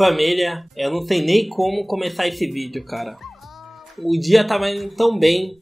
Família, eu não sei nem como começar esse vídeo, cara. O dia tava indo tão bem,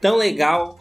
tão legal.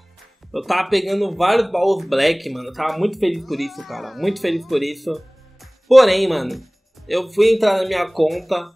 Eu tava pegando vários baús black, mano. Eu tava muito feliz por isso, cara. Muito feliz por isso. Porém, mano, eu fui entrar na minha conta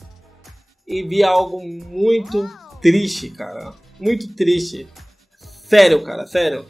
e vi algo muito triste, cara. Muito triste. Sério, cara, sério.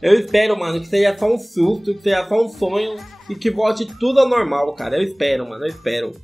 Eu espero, mano, que seja só um susto, que seja só um sonho e que volte tudo ao normal, cara. Eu espero, mano, eu espero.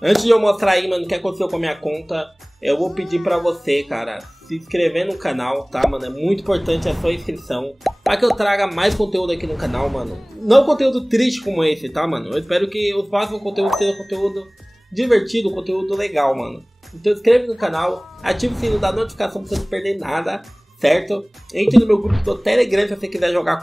Antes de eu mostrar aí, mano, o que aconteceu com a minha conta, eu vou pedir pra você, cara, se inscrever no canal, tá, mano? É muito importante a sua inscrição para que eu traga mais conteúdo aqui no canal, mano. Não conteúdo triste como esse, tá, mano? Eu espero que o próximo conteúdo seja conteúdo divertido, conteúdo legal, mano. Então inscreve no canal, ative o sininho da notificação pra você não perder nada, certo? Entre no meu grupo do Telegram se você quiser jogar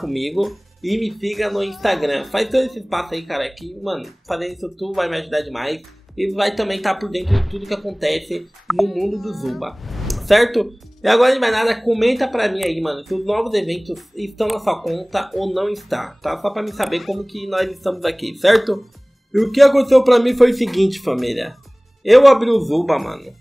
comigo. E me siga no Instagram. Faz todo esse espaço aí, cara, que, mano, fazendo isso tudo vai me ajudar demais e vai também estar tá por dentro de tudo que acontece no mundo do Zuba, certo? E agora de mais nada, comenta pra mim aí, mano, se os novos eventos estão na sua conta ou não está, tá? Só pra mim saber como que nós estamos aqui, certo? E o que aconteceu pra mim foi o seguinte, família. Eu abri o Zuba, mano.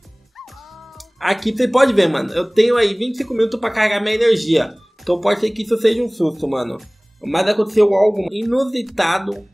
Aqui você pode ver, mano, eu tenho aí 25 minutos pra carregar minha energia. Então pode ser que isso seja um susto, mano. Mas aconteceu algo inusitado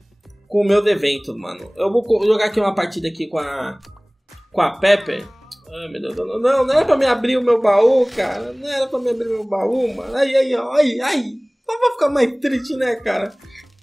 com meus eventos, mano. Eu vou jogar aqui uma partida aqui com a com a Pepper. Ai, meu Deus, não, não, não era pra me abrir o meu baú, cara. Não era pra me abrir o meu baú, mano. Aí, aí, aí, aí. Só pra ficar mais triste, né, cara?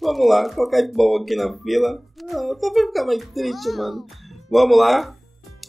Vamos lá, colocar de baú aqui na fila. Ah, só pra ficar mais triste, mano. Vamos lá,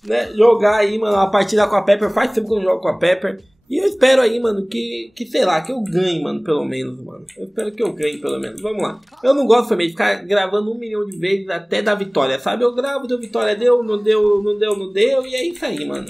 né? Jogar aí, mano, uma partida com a Pepper. Faz tempo que eu não jogo com a Pepper. E eu espero aí, mano, que, que sei lá, que eu ganhe, mano, pelo menos, mano. Eu espero que eu ganhe, pelo menos. Vamos lá. Eu não gosto também de ficar gravando um milhão de vezes até dar vitória, sabe? Eu gravo, deu vitória, deu, não deu, não deu, não deu, e é isso aí, mano.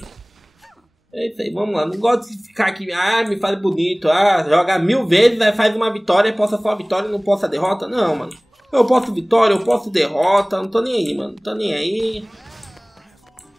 É isso aí, vamos lá. Não gosto de ficar aqui, ah, me faz bonito, ah, joga mil vezes, aí faz uma vitória, possa só a vitória e não possa a derrota. Não, mano. Eu posso vitória, eu posso derrota, não tô nem aí, mano. Não tô nem aí.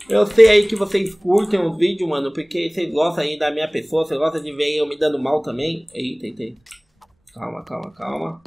Eu sei aí que vocês curtem os vídeos, mano, porque vocês gostam aí da minha pessoa, vocês gostam de ver eu me dando mal também. Eita, eita. Calma, calma, calma.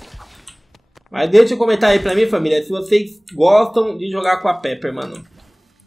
Mas deixa eu comentar aí pra mim, família, se vocês gostam de jogar com a Pepper, mano.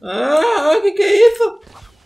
Ah, que que é isso?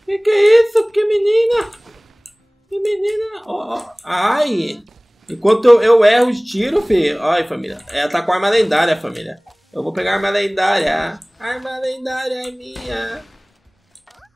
Que que é isso? Que menina? Que menina? Ó, oh, Ai! Enquanto eu, eu, erro os tiros, filho. Olha, família. Ela tá com a arma lendária, família. Eu vou pegar a arma lendária. Arma lendária é minha.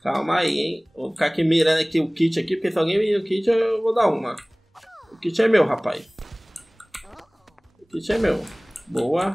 Calma aí, hein? Vou ficar aqui mirando aqui o kit aqui, porque se alguém vir o kit, eu vou dar uma. O kit é meu, rapaz. O kit é meu. Boa.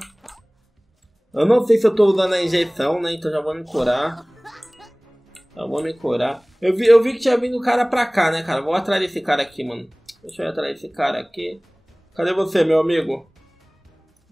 Eu não sei se eu tô usando a injeção, né? Então já vou me curar. Já vou me curar. Eu vi, eu vi que tinha vindo o cara pra cá, né, cara? Vou atrás desse cara aqui, mano. Deixa eu atrás desse cara aqui. Cadê você, meu amigo?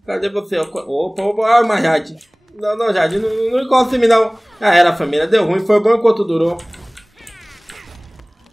Cadê você? Opa, opa, Jade. Não, não, Jade, não, não encosta em mim, não. Ah, era, família. Deu ruim. Foi bom enquanto durou.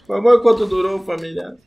Foi bom enquanto durou, família.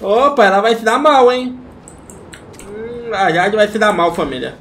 Opa, ela vai se dar mal, hein? Hum, a Jade vai se dar mal, família.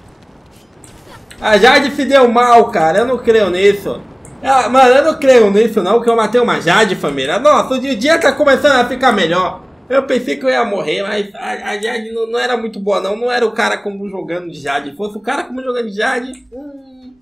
A Jade se deu mal, cara. Eu não creio nisso. Ah, mano, eu não creio nisso, não, que eu matei uma Jade, família. Nossa, o dia tá começando a ficar melhor. Eu pensei que eu ia morrer, mas a, a Jade não, não, era muito boa, não. Não era o cara como jogando de Jade. Se fosse o cara como jogando de Jade. Hum,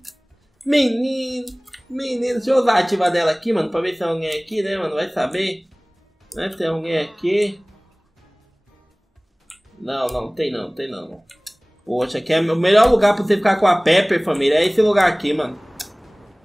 menino, menino. Deixa eu usar a ativa dela aqui, mano, pra ver se tem alguém aqui, né, mano? Vai saber. Né, se tem alguém aqui. Não, não, tem não, tem não. Poxa, aqui é o melhor lugar pra você ficar com a Pepper, família. É esse lugar aqui, mano.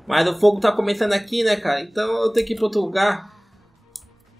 Mas o fogo tá começando aqui, né, cara? Então eu tenho que ir pra outro lugar.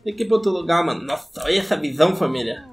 Tem que ir pra outro lugar, mano. Nossa, olha essa visão, família.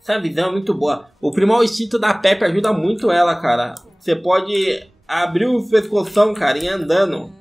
Essa visão é muito boa. O primal instinto da Pepe ajuda muito ela, cara. Você pode abrir o pescoção, cara, e andando.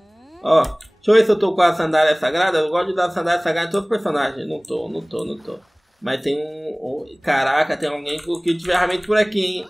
Ó, deixa eu ver se eu tô com a sandália sagrada. Eu gosto de dar sandália sagrada em todos os personagens. Não tô, não tô, não tô. Mas tem um... Caraca, tem alguém com kit de ferramenta por aqui, hein.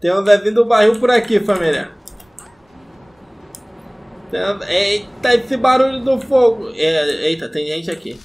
Tem um Zezinho do barril por aqui, família. Eita, esse barulho do fogo. É, eita, tem gente aqui.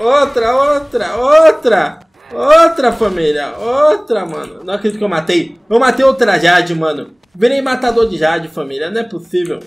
Outra, outra, outra! Outra, família! Outra, mano! Não acredito que eu matei. Eu matei outra Jade, mano. Virei matador de Jade, família. Não é possível.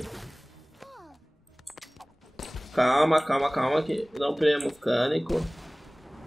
Calma, calma, calma. Que não prêmio mecânico.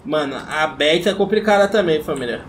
Mano, a Beth é complicada também, família.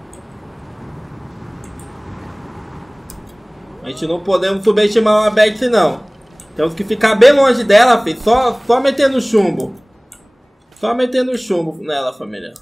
A gente não podemos subestimar uma Betsy, não. Temos que ficar bem longe dela, filho. Só, só metendo chumbo. Só metendo chumbo nela, família.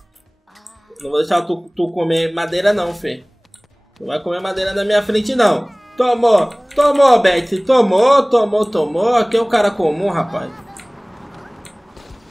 Não vou deixar tu, tu comer madeira, não, filho. Tu vai comer madeira na minha frente, não. Tomou, tomou, Betsy. Tomou, tomou, tomou. Aqui é o cara comum, rapaz.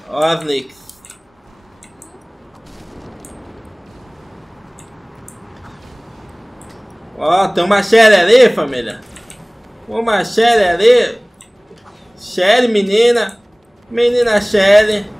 Ó as nicks. Ó, tem uma Shelly ali, família. Uma Shelly ali. Shelly, menina. Menina Shelly.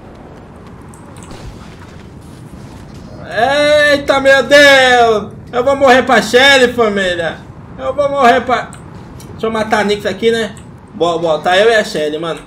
Eita, meu Deus! Eu vou morrer pra Shelly, família. Eu vou morrer pra... Deixa eu matar a Nix aqui, né? Boa, boa. Tá eu e a Shelly, mano.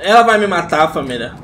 Ela vai me matar, família.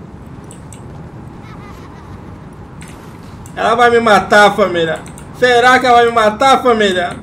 Ela vai me matar, família. Será que ela vai me matar, família?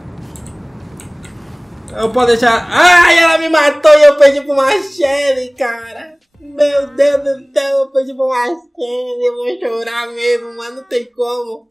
Eu posso deixar... Ai, ela me matou e eu perdi pro Machele, cara. Meu Deus do céu, eu pro Machele. Eu vou chorar mesmo, mano. Não tem como.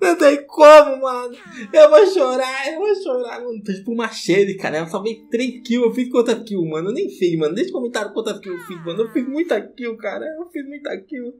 Não tem como, mano. Eu vou chorar, eu vou chorar, mano. Perdi pro Machele, cara. Ela só veio 3 kills. Eu fiz quantas kills, mano? Eu nem sei, mano. Deixa comentário quantas kills eu fiz, mano. Eu fiz muita kill, cara. Eu fiz muita kill.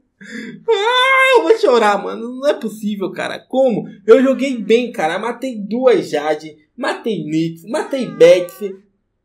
Ah, eu vou chorar, mano. Não é possível, cara. Como? Eu joguei bem, cara. Matei duas Jade, matei Nix, matei Betsy.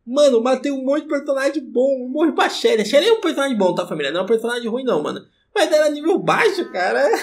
Mano, matei um monte de personagem bom. Morri pra Shelly. Shelly é um personagem bom, tá, família? Não é um personagem ruim, não, mano. Mas era nível baixo, cara.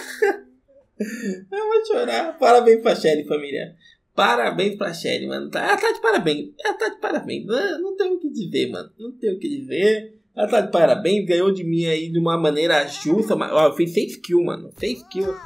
eu vou chorar. Parabéns pra Shelly, família. Parabéns pra Shelly, mano. Ela tá de parabéns. Ela tá de parabéns. Não, não tem o que dizer, mano. Não tem o que dizer. Ela tá de parabéns, ganhou de mim aí de uma maneira justa. Mas, ó, eu fiz 6 kills, mano. 6 kills.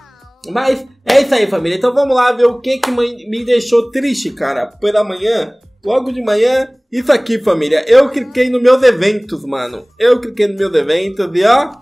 Mas é isso aí, família. Então vamos lá ver o que, que me deixou triste, cara. Pela manhã, logo de manhã, isso aqui, família. Eu cliquei nos meus eventos, mano. Eu cliquei nos meus eventos e ó.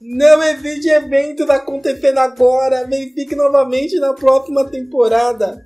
Não existe evento acontecendo agora. Verifique novamente na próxima temporada.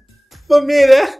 Família.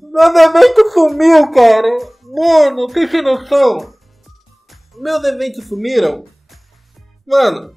Meu evento sumiu, cara. Mano, tem sem noção? Meus eventos sumiram? Mano.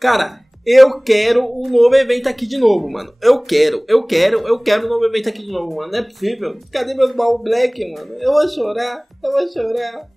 Cara, eu quero um novo evento aqui de novo, mano. Eu quero, eu quero, eu quero um novo evento aqui de novo, mano. Não é possível. Cadê meus baú black, mano? Eu vou chorar, eu vou chorar.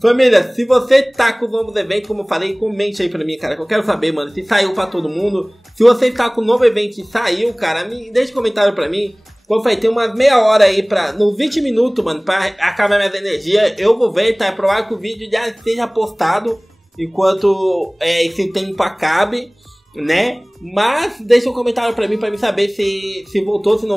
Família, se você tá com os novos eventos, como eu falei, comente aí pra mim, cara. Que eu quero saber, mano, se saiu pra todo mundo. Se você tá com o novo evento e saiu, cara, me deixa um comentário pra mim. Quando vai ter umas meia hora aí pra. Nos 20 minutos, mano, pra acabar minhas energias, eu vou ver, tá? É provável que o vídeo já esteja postado enquanto é, esse tempo acabe, né? Mas deixa um comentário pra mim pra me saber se, se voltou, se não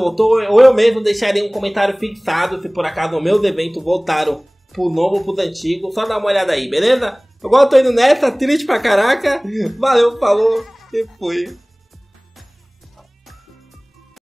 voltou. Ou eu mesmo deixarei um comentário fixado se por acaso meus eventos voltaram pro novo ou pros antigos. Só dá uma olhada aí, beleza? Agora eu tô indo nessa, triste pra caraca. Valeu, falou e fui.